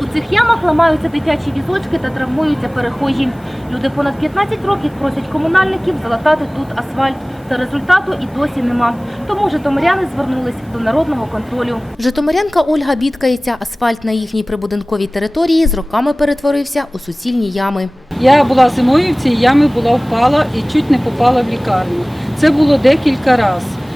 У цих ямах ламаються дитячі візочки та травмуються перехожі. Люди понад 15 років просять комунальників залатати тут асфальт. Та результату і досі нема. Тому житомиряни звернулись до народного контролю. Житомирянка Ольга бідкається. Асфальт на їхній прибудинковій території з роками перетворився у суцільні ями. Я була зимою в цій ямі, була впала і чуть не попала в лікарню. Це було декілька разів.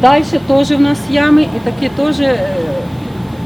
Далі теж в нас ями і такі теж е,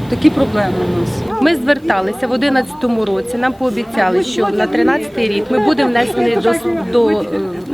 такі проблеми у нас. Ми зверталися в 2011 році. Нам пообіцяли, що на 13 рік ми будемо внесені до, до е,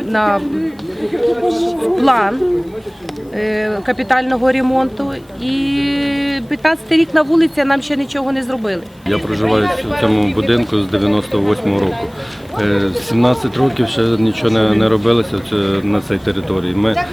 на план е, капітального ремонту. І 15 рік на вулиці нам ще нічого не зробили. Я проживаю в цьому будинку з 98-го року. Е, 17 років ще нічого не, не робилося на цій території. Ми е,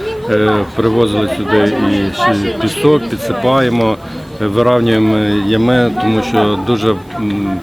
привозили сюди і пісок, підсипаємо, е, виравнюємо ями, тому що дуже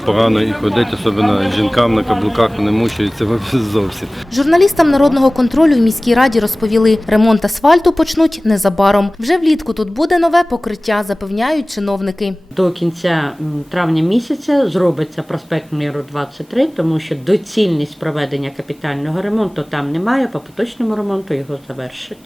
погано і ходить, особливо жінкам на каблуках вони мучаються зовсім. Журналістам народного контролю в міській раді розповіли, ремонт асфальту почнуть незабаром. Вже влітку тут буде нове покриття, запевняють чиновники. До кінця травня місяця зробиться проспект Миру 23, тому що доцільність проведення капітального ремонту там немає, по поточному ремонту його завершать.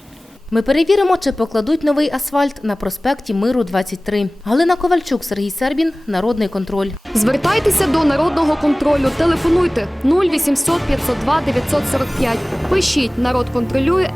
Ми перевіримо, чи покладуть новий асфальт на проспекті Миру 23. Галина Ковальчук, Сергій Сербін, Народний контроль. Звертайтеся до народного контролю. Телефонуйте 0800 502 945. Пишіть народ контролює.